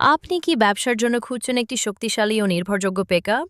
আপনি কি ব্যবসার জন্য খুঁজছেন একটি শক্তিশালী ও নির্ভরযোগ্য পিকআপ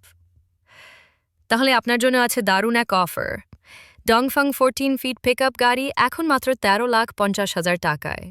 তাহলে আপনার জন্য আছে দারুণ এক offer Dongfeng fourteen feet pickup গাড়ি এখন মাত্র তেরো লাখ পঞ্চাশ হাজার টাকায়।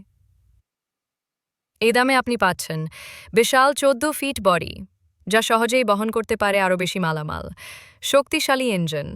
এই দামে আপনি পাচ্ছেন বিশাল চোদ্দ ফিট বডি যা সহজেই বহন করতে পারে আরও বেশি মালামাল। শক্তিশালী ইঞ্জিন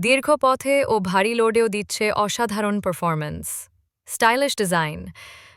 দীর্ঘ পথে ও ভারী লোডেও দিচ্ছে অসাধারণ পারফরম্যান্স স্টাইলিশ ডিজাইন।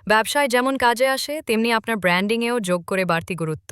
ব্যবসায় যেমন কাজে আসে, তেমনি আপনার ব্র্যান্ডিংয়েও যোগ করে বাড়তি গুরুত্ব।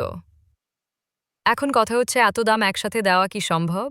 এখন কথা হচ্ছে, এত দাম একসাথে দেওয়া কি সম্ভব?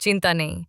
চিন্তা নেই।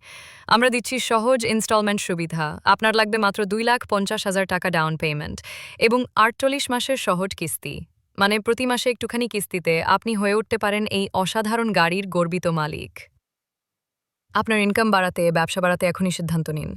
আমরা দিচ্ছি সহজ ইনস্টলমেন্ট সুবিধা। আপনার লাগবে মাত্র দুই লাখ পঞ্চাশ হাজার টাকা ডাউন পেমেন্ট এবং আটচল্লিশ মাসের সহজ কিস্তি। মানে প্রতি মাসে একটুখানি কিস্তিতে আপনি হয়ে উঠতে পারেন এই অসাধারণ গাড়ির গর্বিত মালিক। আপনার ইনকাম বাড়াতে, ব্যবসা বাড়াতে এখনই সিদ্ধান্ত নিন।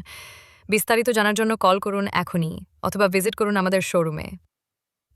বিস্তারিত জানার জন্য কল করুন এখনই, অথবা ভিজিট করুন আমাদের শোরুমে।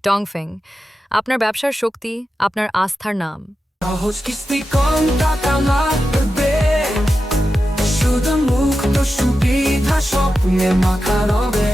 টংফেং আপনার ব্যবসার শক্তি, আপনার আস্থার নাম। সহজ কিস্তি কম টাকা লাগবে, শুধু সুবিধা স্বপ্নে মাখা রবে।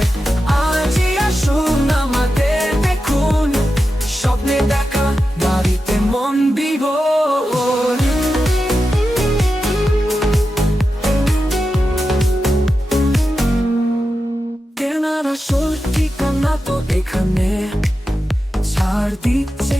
আসল ঠিকানা তো এখানে। ছাড় দিচ্ছে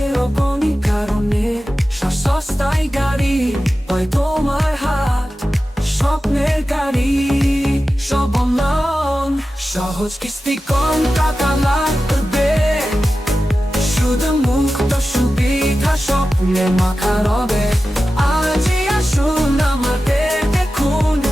কারণে। সস্তায় গাড়ি হয় তোমার হাত। স্বপ্নের গাড়ি, সব সহজ কিস্তি কম টাকা লাগবে। শুধু মুক্ত সুবিধা স্বপ্নে মাখা রবে। আজই আসুন দেখুন।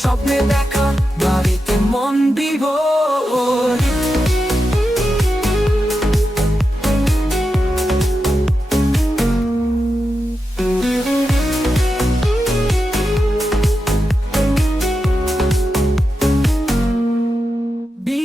স্বপ্নে দেখা গাড়িতে মন বিভোর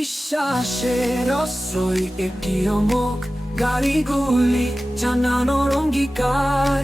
বিশ্বাসের অশ্রয়, একটি অমুক গাড়িগুলি জানানোর অঙ্গীকার।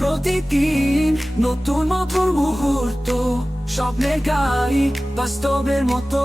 প্রতিদিন নতুন মধুর মুহূর্ত স্বপ্নের গাড়ি বাস্তবের মতো।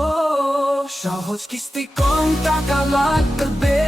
সহজ কিস্তি কম টাকা লাগবে,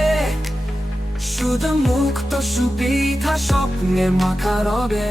শুধু মুক্ত সুবিধা স্বপ্নের মাখা রবে।